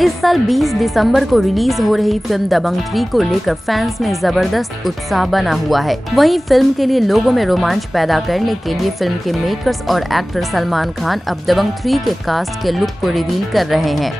इस साल 20 दिसंबर को रिलीज़ हो रही फ़िल्म दबंग थ्री को लेकर फैंस में ज़बरदस्त उत्साह बना हुआ है। वहीं फ़िल्म के लिए लोगों में रोमांच पैदा करने के लिए फ़िल्म के मेकर्स और एक्टर सलमान खान अब दबंग थ्री के कास्ट के लुक को रिवील कर रहे हैं।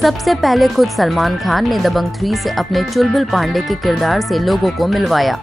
सबसे पहले खुद सलमान खान ने दबंग थ्री से अपने चुलबुल पांडे के किरदार से लोगों को मिलवाया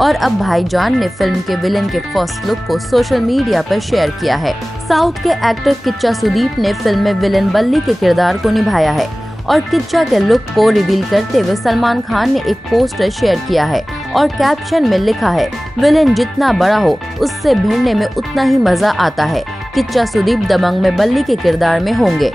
और अब भाईजान ने फ़िल्म के विलेन के फ़र्स्ट लुक को सोशल मीडिया पर शेयर किया है। साउथ के एक्टर किच्चा सुदीप ने फ़िल्म में विलेन बल्ली के किरदार को निभाया है। और किच्चा के लुक को रिवील करते हुए सलमान खान ने एक पोस्टर शेयर किया है और कैप्शन में लिखा है, विलेन जितना बड़ा हो, उससे भिड़ने में उतना ही मज़ा आता है। किच्चा सुदीप दबंग में बल्ली के किरदार में होंगे।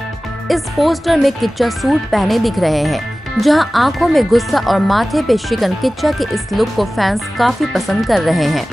इस पोस्टर में किच्चा सूट पहने दिख रहे हैं, जहाँ आँखों में गुस्सा और माथे पे शिकन किच्चा के इस लुक को फैंस काफ़ी पसंद कर रहे हैं।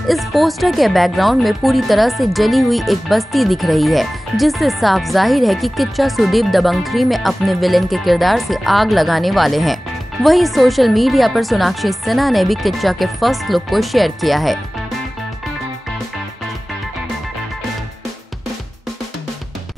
इस पोस्टर के बैकग्राउंड में पूरी तरह से जली हुई एक बस्ती दिख रही है, जिससे साफ़ ज़ाहिर है कि किच्चा सुदीप दबंग थ्री में अपने विलेन के किरदार से आग लगाने वाले हैं। वहीं सोशल मीडिया पर सोनाक्षी सिन्हा ने भी किच्चा के फ़र्स्ट लुक को शेयर किया है।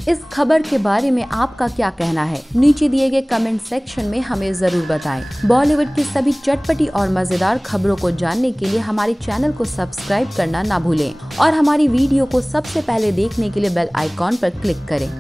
इस खबर के बारे में आपका क्या कहना है नीचे दिए गए कमेंट सेक्शन में हमें ज़रूर बताएँ। बॉलीवुड की सभी चटपटी और मज़ेदार खबरों को जानने के लिए हमारे चैनल को सब्सक्राइब करना ना भूलें और हमारी वीडियो को सबसे पहले देखने के लिए बेल आइकॉन पर क्लिक करें